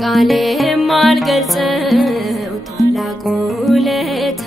በቃሌ የማልገልጸው ታላቅ ውለታ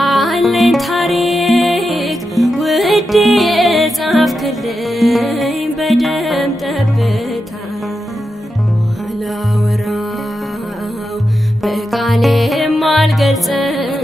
አለኝ ታሪክ ውድ የጻፍክልኝ በደም ጠብታ አላወራው በቃሌ የማልገልጸው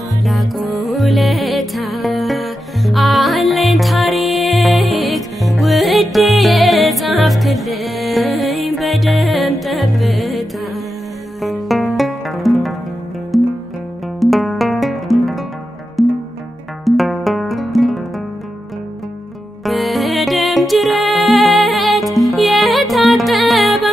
ታላቅ ውለታ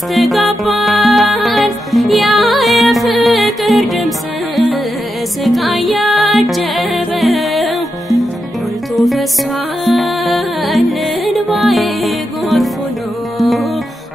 ያስተጋባል። ያ የፍቅር ድምፅ ስቃይ ያጀበው ሞልቶ ፈሷል። እንባዬ ጎርፍ ሆኖ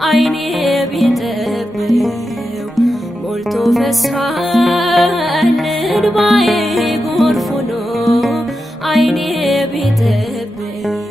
አይኔ ቢጠበው ሞልቶ ፈሷል። እንባዬ ጎርፍ ሆኖ አይኔ ቢጠበው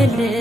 የጻፍክልኝ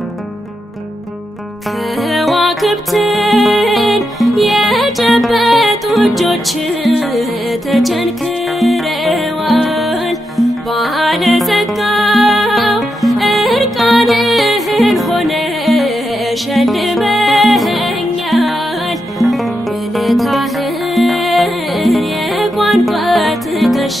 ትከሻ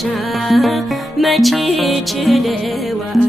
መቼ ችለዋል?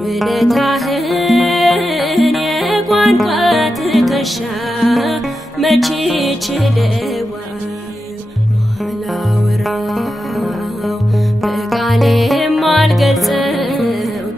ውለታህን የቋንቋ ትከሻ መቼ ችለዋል? አላወራው በቃሌ የማልገልጸው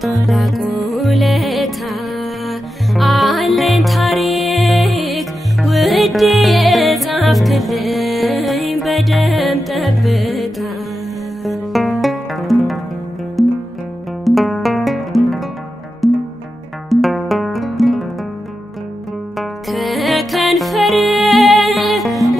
ታላቅ ውለታ አለኝ ታሪክ ውድ የጻፍክልኝ በደም ጠብታ ከከንፈር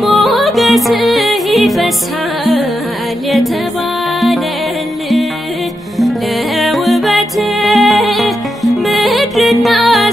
ሞገስህ ይፈሳል የተባለል ለውበት ምድርና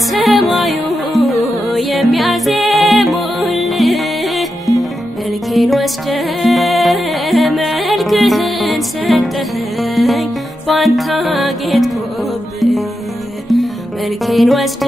ሰማዩ የሚያዜሙል መልኬን መልክህን ሰጠኸኝ ባንታ ጌጥኩብህ መልኬን ወስደ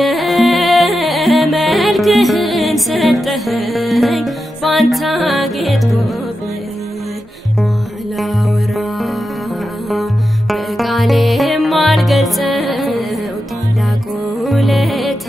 መልክህን ሰጠኸኝ ባንታ ጌጥኩብህ አላወራው በቃሌ የማልገልጸው ታላቅ ውለታ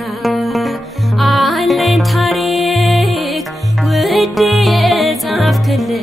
አለኝ ታሪክ ውድ የጻፍክልኝ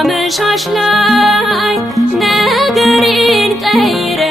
አመሻሽ ላይ ነገሬን ቀይረ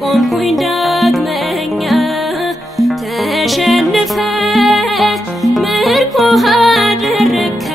ቆምኩኝ ዳግመኛ ተሸንፈ ምርኮ አደረከኝ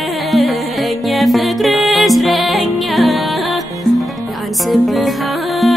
የፍቅር እስረኛ ያንስብሃል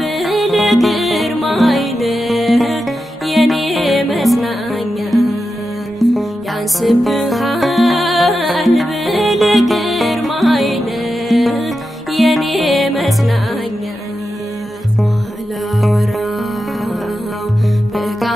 ብል ግርማይነ የኔ መጽናኛ ያንስብሃል ብል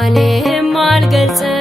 በቃሌ የማልገልጸው